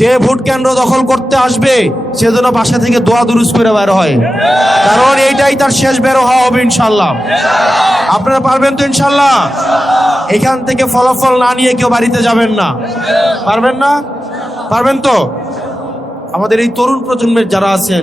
যে ভোট কেন্দ্র দখল করতে আসবে, সে যেন বাসা থেকে দোয়া দুরুজ করে বের হয়। কারণ এইটাই তার শেষ বের হওয়া হবে ইনশাল্লাহ। আপনারা পারবেন তো ইনশাল্লাহ? এখান থেকে ফলাফল না নিয়ে কেউ বাড়িতে যাবেন না। পারবেন না? পারবেন তো? আমাদের এই তরুণ প্রজন্মের যারা আছেন,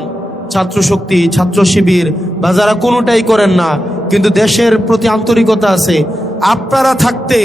ছাত্র শক্তি, ছাত্র শিবির, বা যারা কোনোটাই করেন না, কিন্তু দেশের প্রতি আন্তরিকতা আছে, আপনারা থাকতে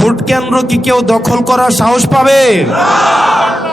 ভোট কেন্দ্র কি কেউ দখল করার সাহস পাবে?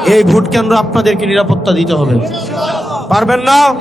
এই ভোট কেন্দ্র আপনাদেরকে নিরাপত্তা দিতে হবে। পারবেন না?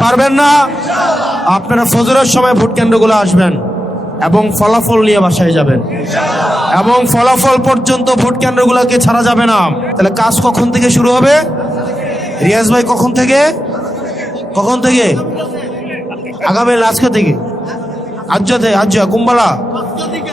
পারবেন না? আপনারা ফজরের সময় ভোট কেন্দ্রগুলো আসবেন এবং ফলাফল নিয়ে বাসায় যাবেন। এবং ফলাফল পর্যন্ত ভোট কেন্দ্রগুলোকে ছাড়া যাবে না। তাহলে কাজ কখন থেকে শুরু হবে? রিয়াজ ভাই, কখন থেকে? কখন থেকে? আগামী আজকে থেকে? আজ থেকে আজ কুম্বালা।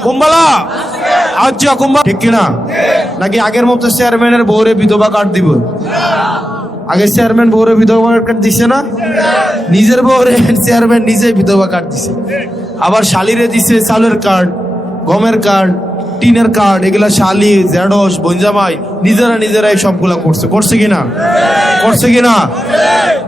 কুম্বালা! আজ কুম্বা ঠিক কিনা? নাকি আগের মতো চেয়ারম্যানের বউরে বিধবা কার্ড দিব? আগে চেয়ারম্যান বউরে বিধবা কার্ড দিছে না? নিজের বউরে চেয়ারম্যান নিজে বিধবা কার্ড দিছে। আবার শালিরে দিছে চালের কার্ড, গমের কার্ড, টিনের কার্ড, এগুলা শালি জেডস বঞ্জামাই নিজেরা নিজেরা এই সবগুলা করছে। করছে কিনা? করছে কিনা?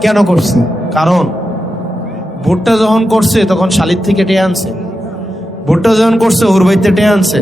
কেন করছে? কারণ ভোটটা যখন করছে, তখন শালির থেকে টেয়ে আনছে। ভোটটা যখন করছে, ওর বাড়িতে টেয়ে আনছে।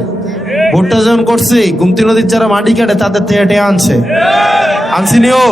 ভোটটা যখন করছে, গুমতি নদীর যারা মাটি কাটে, তাদের থেকে টেয়ে আনছে। আনছিনি ও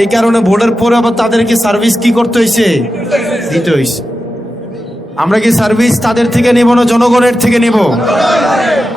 এই কারণে ভোটের পরে আবার তাদেরকে সার্ভিস কি করতে হয়েছে দিতে হয়েছে আমরা কি সার্ভিস তাদের থেকে নেব না জনগণের থেকে নেব?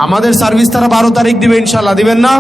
আমাদের সার্ভিস তারা বারো তারিখ দিবে, ইনশাল্লাহ। দিবেন না?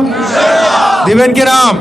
দিবেন কি নাম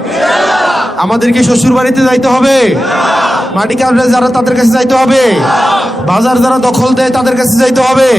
আমাদেরকে শ্বশুর বাড়িতে যাইতে হবে। মাটি কাটলে যারা তাদের কাছে যাইতে হবে। বাজার যারা দখল দেয় তাদের কাছে যাইতে হবে।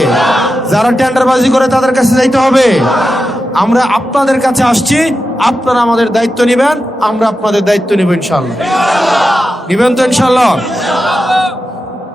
যারা টেন্ডারবাজি করে তাদের কাছে যাইতে হবে। আমরা আপনাদের কাছে আসছি, আপনারা আমাদের দায়িত্ব নেবেন, আমরা আপনাদের দায়িত্ব নেব ইনশাল্লাহ নিবেন তো ইনশাল্লাহ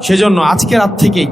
সেজন্য আজকে রাত থেকেই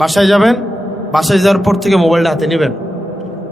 বাসায় যাবেন, বাসায় যাওয়ার পর থেকে মোবাইলটা হাতে নেবেন।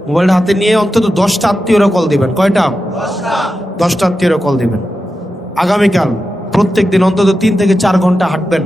মোবাইলটা হাতে নিয়ে অন্তত দশটা আত্মীয়রা কল দিবেন। কয়টা? দশটা আত্মীয়রা কল দিবেন। আগামীকাল প্রত্যেক দিন অন্তত তিন থেকে চার ঘণ্টা হাঁটবেন।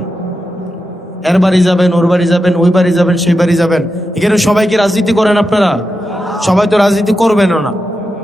এর বাড়ি যাবেন, ওর বাড়ি যাবেন, ওই বাড়ি যাবেন, সেই বাড়ি যাবেন। এখানে সবাইকে রাজনীতি করেন আপনারা? সবাই তো রাজনীতি করবেনও না।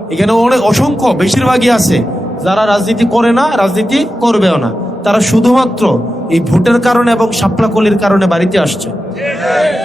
এখানে অনেক অসংখ্য, বেশিরভাগই আছে। যারা রাজনীতি করে না, রাজনীতি করবেও না। তারা শুধুমাত্র এই ভোটের কারণে এবং সাপলাকলির কারণে বাড়িতে আসছে।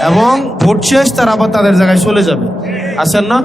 এবং ভোট শেষ, তারা আবার তাদের জায়গায় চলে যাবে। আসেন না?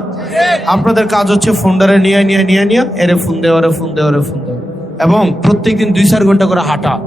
আপনাদের কাজ হচ্ছে ফোনটারে নিয়ে নিয়ে নিয়ে নিয়ে, এরে ফোন দেওয়া ওরে ফোন দেওয়া ওরে ফোন দেওয়া এবং প্রত্যেকদিন দুই চার ঘণ্টা করে হাঁটা।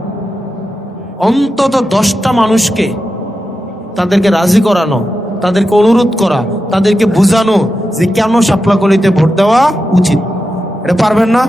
অন্তত দশটা মানুষকে তাদেরকে রাজি করানো, তাদেরকে অনুরোধ করা, তাদেরকে বোঝানো যে কেন সাপলাকলিতে ভোট দেওয়া উচিত। এটা পারবেন না?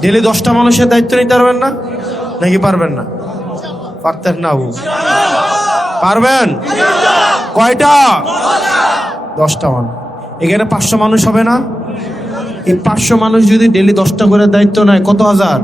ডেলি দশটা মানুষের দায়িত্ব নিতে পারবেন না? নাকি পারবেন না? পারতেন না বাবু পারবেন? কয়টা? দশটা মানুষ এখানে পাঁচশো মানুষ হবে না? এই পাঁচশো মানুষ যদি ডেলি দশটা করে দায়িত্ব নেয়, কত হাজার?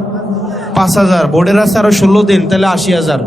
পাঁচ হাজার। বোর্ডের আছে আরও ষোলো দিন, তাহলে আশি হাজার।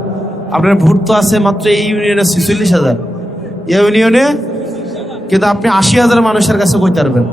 আপনার ভোট তো আছে মাত্র এই ইউনিয়নে ছেচল্লিশ হাজার। ইউনিয়নে কিন্তু আপনি আশি হাজার মানুষের কাছে কইতে পারবেন।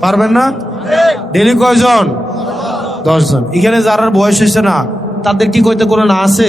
পারবেন না? ডেলি কয়জন? দশজন। এখানে যারা বয়স হয়েছে না তাদের কি কইতে কোনো না আছে?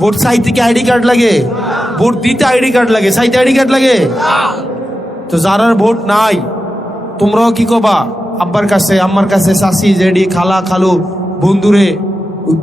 ভোট চাইতে কি আইডি কার্ড লাগে? ভোট দিতে আইডি কার্ড লাগে চাইতে আইডি কার্ড লাগে? তো যারার ভোট নাই তোমরাও কি কবা? আব্বার কাছে আম্মার কাছে চাষি জেডি খালা খালু বন্ধুরে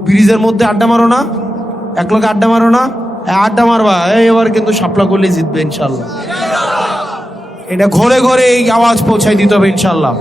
ব্রিজের মধ্যে আড্ডা মারো না? এক লোক আড্ডা মারো না? এ, আড্ডা মারবা। এবার কিন্তু সাপলা করলে জিতবে ইনশাল্লাহ এটা ঘরে ঘরে এই আওয়াজ পৌঁছাই দিতে হবে ইনশাল্লাহ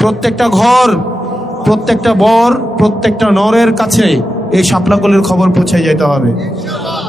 প্রত্যেকটা ঘর প্রত্যেকটা বর, প্রত্যেকটা নরের কাছে এই শাপলাকলের খবর পৌঁছে যেতে হবে।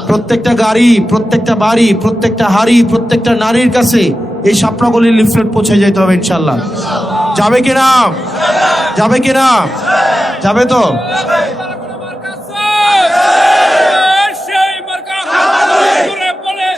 প্রত্যেকটা গাড়ি, প্রত্যেকটা বাড়ি, প্রত্যেকটা হাড়ি, প্রত্যেকটা নারীর কাছে এই শাপলাকলির লিফলেট পৌঁছে যেতে হবে ইনশাল্লাহ যাবে কিনা? যাবে কিনা? যাবে তো সেই মার্কা জুড়ে বলে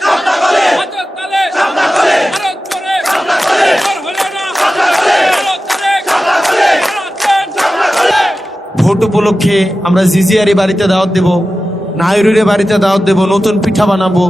হাতের তালে ভারত করে আর হলো না ভারত করে ভোট উপলক্ষে আমরা জিজিয়ারি বাড়িতে দাওয়াত দেব নায়রুরে বাড়িতে দাওয়াত দেব, নতুন পিঠা বানাবো,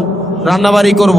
রান্নাবাড়ি করব।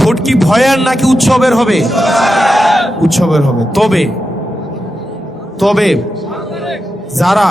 ভোট কি ভয়ার নাকি উৎসবের হবে? উৎসবের হবে। তবে তবে, যারা,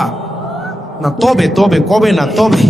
না, তবে তবে, কবে না, তবে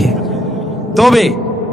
তবে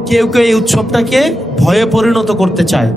কেউ কেউ এই উৎসবটাকে ভয়ে পরিণত করতে চায়।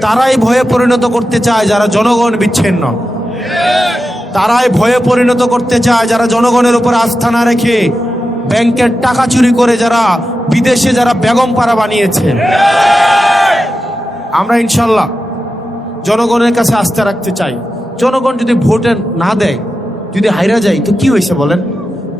তারাই ভয়ে পরিণত করতে চায়, যারা জনগণ বিচ্ছিন্ন। তারাই ভয়ে পরিণত করতে চায়, যারা জনগণের উপর আস্থা না রেখে ব্যাংকের টাকা চুরি করে যারা বিদেশে যারা বেগম পাড়া বানিয়েছে। আমরা ইনশাল্লাহ জনগণের কাছে আস্থা রাখতে চাই। জনগণ যদি ভোটে না দেয়, যদি হাইরা যায়, তো কি হয়েছে বলেন?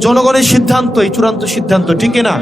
জনগণের সিদ্ধান্ত, এই চূড়ান্ত সিদ্ধান্ত, ঠিক না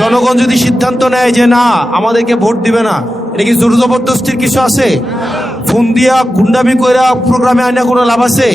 জনগণ যদি সিদ্ধান্ত নেয় যে না, আমাদেরকে ভোট দিবে না, এটা কি জোর জবরদস্তির কিছু আছে? ফোন দিয়া গুন্ডামি কইরা প্রোগ্রামে আইনা কোনো লাভ আছে?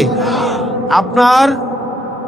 আপনার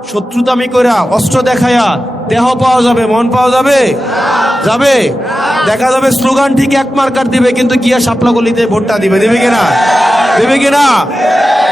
শত্রুতামি কইরা অস্ত্র দেখায়া দেহ পাওয়া যাবে, মন পাওয়া যাবে? যাবে? দেখা যাবে স্লোগান ঠিক এক মার্কার দিবে, কিন্তু গিয়া শাপলা গলিতে ভোটটা দিবে দিবে কিনা? দিবে কিনা?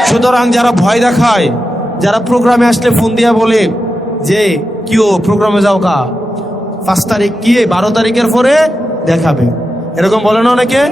সুতরাং যারা ভয় দেখায়, যারা প্রোগ্রামে আসলে ফোন দিয়া বলে যে কিও প্রোগ্রামে যাও কা? পাঁচ তারিখ কি? বারো তারিখের পরে দেখাবে। এরকম বলে না অনেকে?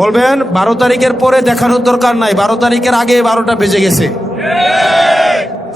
বলবেন, বারো তারিখের পরে দেখানোর দরকার নাই। বারো তারিখের আগে বারোটা বেজে গেছে।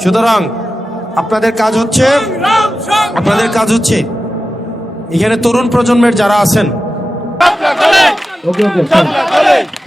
সুতরাং আপনাদের কাজ হচ্ছে, আপনাদের কাজ হচ্ছে, এখানে তরুণ প্রজন্মের যারা আছেন।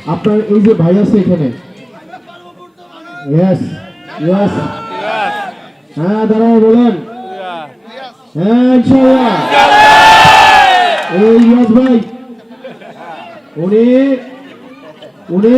আপনার এই যে ভাই আছে এখানে। হ্যাঁ দাঁড়াও, বলেন। হ্যাঁ ইনশাআল্লাহ ভাই, উনি উনি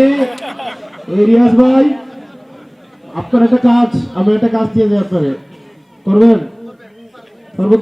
আপনার একটা কাজ, আমি একটা কাজ দিয়ে যাই আপনারে। করবেন?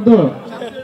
তো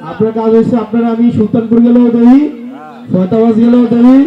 আপনার কাজ হচ্ছে আপনার আমি সুলতানপুর গেলেও দেখি ফয়তাবাজ গেলেও দেখি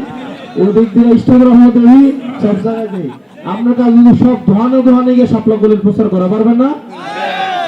ওদিক দিয়ে ইনস্টাগ্রামও দেখি সব জায়গায় দেখি আপনার কাজ হচ্ছে সব দোহানে দোহানে গিয়ে সাপলা গলির প্রচার করা পারবেন না?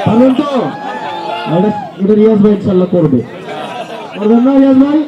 পারবেন তো। রিয়াজ ভাই ইনশাল্লাহ করবে। পারবেন না রিয়াজ ভাই?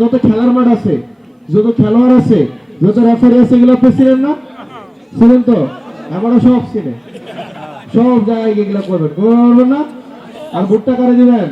যত খেলার মাঠ আছে যত খেলোয়াড় আছে যত রেফারি আছে এগুলো আপনি চিনেন না? চিনেন তো? আমরা সব চিনে। সব জায়গায় এগুলো করবেন। করবেন না? আর ভুট্টা করে দিবেন?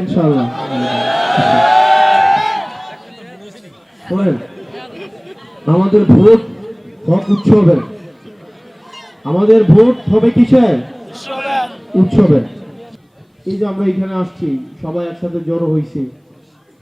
ইনশাল্লাহ। আমাদের ভোট হক উৎসবের। আমাদের ভোট হবে কিসের? উৎসবের। এই যে আমরা এখানে আসছি সবাই একসাথে জড়ো হয়েছি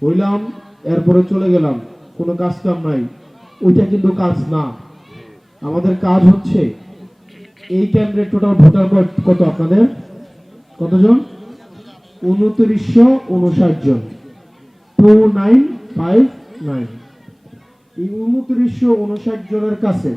হইলাম এরপরে চলে গেলাম। কোনো কাজ কাম নাই। ওইটা কিন্তু কাজ না। আমাদের কাজ হচ্ছে এই কেন্দ্রে টোটাল ভোটার কত আপনাদের? কতজন? উনত্রিশশো উনষাট জন। টু নাইন ফাইভ নাইন এই উনত্রিশশো উনষাট জনের কাছে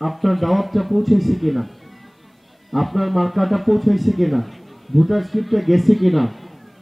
আপনার দাওয়াতটা পৌঁছেছে কিনা? আপনার মার্কাটা পৌঁছেছে কিনা? ভোটার স্লিপটা গেছে কিনা?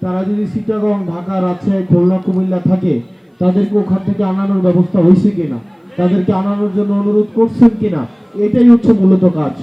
তারা যদি সিটাগং ঢাকা, রাজশাহী, খুলনা, কুমিল্লা থাকে, তাদেরকে ওখান থেকে আনানোর ব্যবস্থা হয়েছে কিনা? তাদেরকে আনানোর জন্য অনুরোধ করছেন কিনা? এটাই হচ্ছে মূলত কাজ।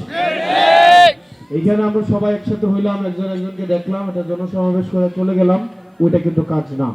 এখানে আমরা সবাই একসাথে হইলাম, একজন একজনকে দেখলাম, একটা জনসমাবেশ করে চলে গেলাম। ওইটা কিন্তু কাজ না।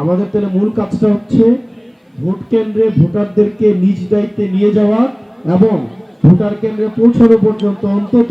আমাদের তাহলে মূল কাজটা হচ্ছে, ভোট কেন্দ্রে ভোটারদেরকে নিজ দায়িত্বে নিয়ে যাওয়া এবং ভোটার কেন্দ্রে পৌঁছানো পর্যন্ত অন্তত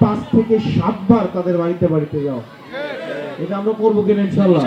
পাঁচ থেকে সাতবার তাদের বাড়িতে বাড়িতে যাওয়া। এটা আমরা করব কিনা ইনশাল্লাহ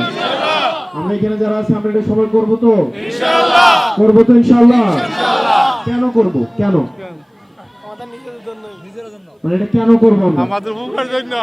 আমরা এখানে যারা আছে আমরা এটা সবাই করব তো? করব তো ইনশাল্লাহ কেন করব? কেন? মানে এটা কেন করব আমরা? আমাদের মুখের জন্য।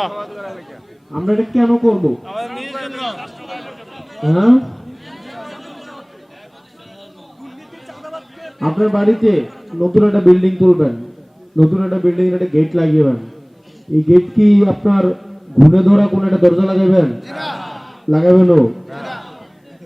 আমরা এটা কেন করব? আমাদের নিজের জন্য। হ্যাঁ? আপনার বাড়িতে নতুন একটা বিল্ডিং তুলবেন। নতুন একটা বিল্ডিং একটা গেট লাগিয়েবেন। এই গেট কি আপনার ঘুরে ধরা কোন একটা দরজা লাগাবেন লাগাবেন ও?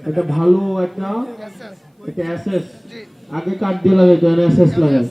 একটা ভালো একটা একটা এসএস আগে কাঠ দিয়ে লাগাইতো, এখন এসএস লাগাই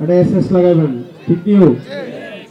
একটা এসএস লাগাবেন ঠিক নিও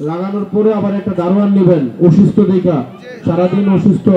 লাগানোর পরে আবার একটা দারোয়ান নেবেন, অসুস্থ দেখা। সারাদিন অসুস্থ,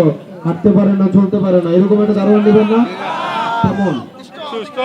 হাঁটতে পারে না, চলতে পারে না। এরকম একটা দারোয়ান নেবেন না? সুস্থ।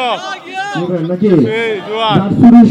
নেবেন নাকি?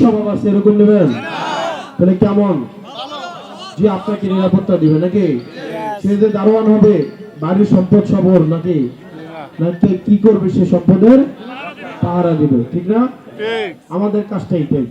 স্বভাব আছে এরকম নেবেন? তাহলে কেমন? যে আপনাকে নিরাপত্তা দিবে নাকি? সে যে দারোয়ান হবে বাড়ির সম্পদ সবর নাকি? নাকি কি করবে সে সম্পদের? পাহারা দিবে ঠিক না? আমাদের কাজটা এইটাই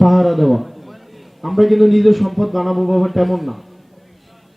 পাহারা দেওয়া। আমরা কিন্তু নিজের সম্পদ বানাবো বাবা তেমন না।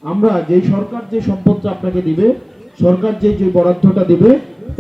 আমরা যে সরকার যে সম্পদটা আপনাকে দিবে সরকার যে যে বরাদ্দটা দিবে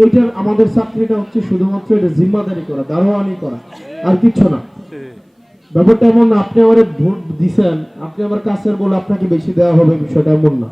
এইটার আমাদের চাকরিটা হচ্ছে শুধুমাত্র এটা জিম্মাদারি করা দারোয়ানি করা আর কিচ্ছু না। ব্যাপারটা এমন না আপনি আমার ভোট দিছেন আপনি আমার কাছের বলে আপনাকে বেশি দেওয়া হবে বিষয়টা এমন না।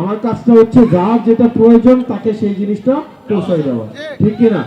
আমার কাজটা হচ্ছে যা যেটা প্রয়োজন তাকে সেই জিনিসটা পৌঁছাই দেওয়া ঠিক কিনা?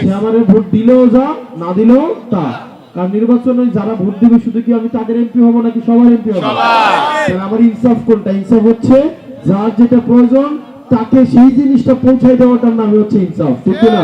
সে আমার ভোট দিলেও যা না দিলেও তা। কারণ নির্বাচনে যারা ভোট দিবে শুধু কি আমি তাদের এমপি হব নাকি সবার এমপি হব? আমার ইনসাফ কোনটা? ইনসাফ হচ্ছে যার যেটা প্রয়োজন তাকে সেই জিনিসটা পৌঁছাই দেওয়াটার নামই হচ্ছে ইনসাফ ঠিক না